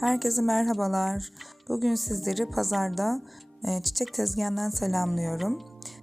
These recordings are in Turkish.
Herkese merhabalar. Bugün sizleri pazarda e, çiçek tezgahından selamlıyorum.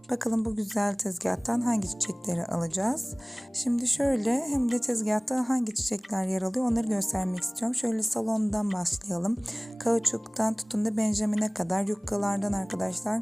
Bakalım bu güzel tezgahtan hangi çiçekleri alacağız. Şimdi şöyle hem de tezgahta hangi çiçekler yer alıyor onları göstermek istiyorum. Şöyle salondan başlayalım. Kauçuktan tutun da benjamine kadar yukkalardan arkadaşlar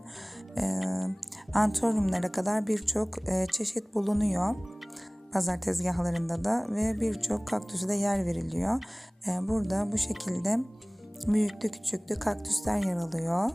e, antoryumlara kadar birçok e, çeşit bulunuyor pazar tezgahlarında da ve birçok kaktüse de yer veriliyor. Ee, burada bu şekilde büyüklü küçüklü kaktüsler yer alıyor.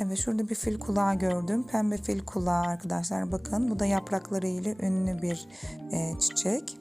Evet şurada bir fil kulağı gördüm. Pembe fil kulağı arkadaşlar bakın. Bu da yaprakları ile ünlü bir e, çiçek.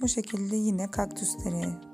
Bu şekilde yine kaktüsleri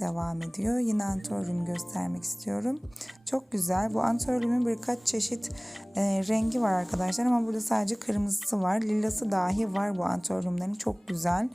devam ediyor. Yine antoryum göstermek istiyorum. Çok güzel. Bu antoryumun birkaç çeşit e, rengi var arkadaşlar ama burada sadece kırmızısı var. Lilası dahi var bu antoryumların. Çok güzel.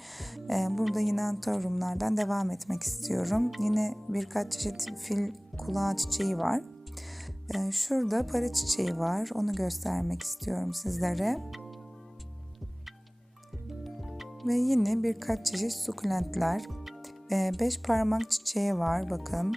E, burada yine antoryumlardan devam etmek istiyorum. Yine birkaç çeşit fil kulağı çiçeği var. E, şurada para çiçeği var. Onu göstermek istiyorum sizlere. Ve yine birkaç çeşit sukulentler. 5 parmak çiçeği var bakın.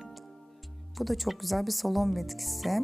Bu da çok güzel bir salon bitkisi.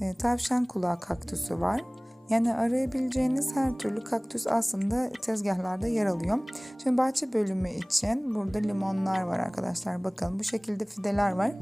E, tavşan kulağı kaktüsü var. Yani arayabileceğiniz her türlü kaktüs aslında tezgahlarda yer alıyor. Şimdi bahçe bölümü için burada limonlar var arkadaşlar. Bakın bu şekilde fideler var.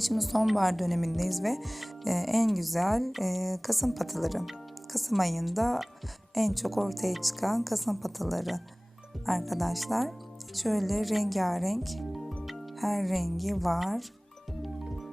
Şimdi sonbahar dönemindeyiz ve e, en güzel e, kasım pataları. Kasım ayında en çok ortaya çıkan kasım pataları arkadaşlar. Şöyle rengarenk her rengi var.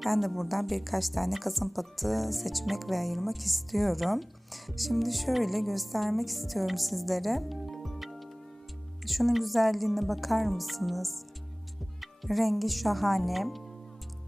Ben de buradan birkaç tane kasım patı seçmek ve ayırmak istiyorum. Şimdi şöyle göstermek istiyorum sizlere. Şunun güzelliğine bakar mısınız? Rengi şahane.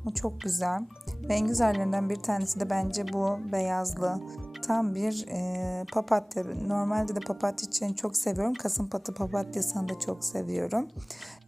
Bu çok güzel. Ve en güzellerinden bir tanesi de bence bu beyazlı tam bir e, papatya. Normalde de papatya çiçeğini çok seviyorum. Kasım patı papatyasını da çok seviyorum.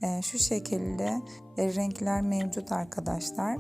E, şu şekilde e, renkler mevcut arkadaşlar.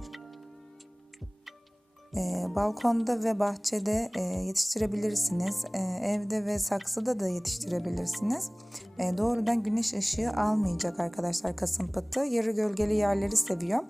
E, balkonda ve bahçede e, yetiştirebilirsiniz. E, evde ve saksıda da yetiştirebilirsiniz. E, doğrudan güneş ışığı almayacak arkadaşlar kasım patı. Yarı gölgeli yerleri seviyor.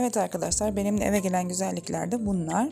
Evet arkadaşlar benimle eve gelen güzellikler de bunlar.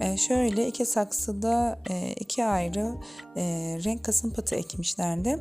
Ee, şöyle iki saksıda e, iki ayrı e, renk kasım patı ekmişlerdi.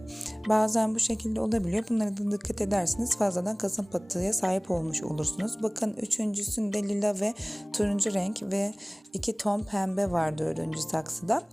Bazen bu şekilde olabiliyor. Bunlara da dikkat ederseniz fazladan kasım patıya sahip olmuş olursunuz. Bakın üçüncüsünde lila ve turuncu renk ve iki ton pembe var dördüncü saksıda.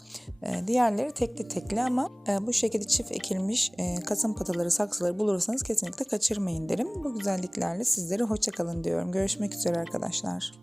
E, diğerleri tekli tekli ama e, bu şekilde çift ekilmiş e, kasım patıları saksıları bulursanız kesinlikle kaçırmayın derim. Bu güzelliklerle sizlere hoşçakalın diyorum. Görüşmek üzere arkadaşlar.